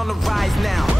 on the rise now.